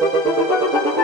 バババババ。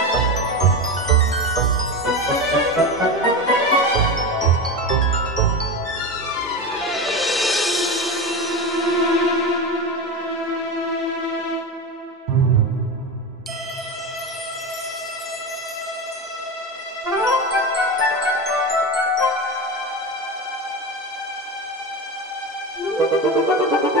バカバカ。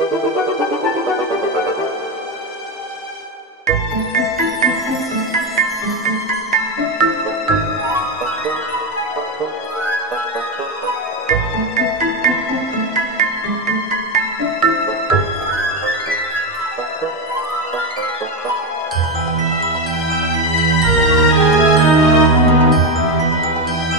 You.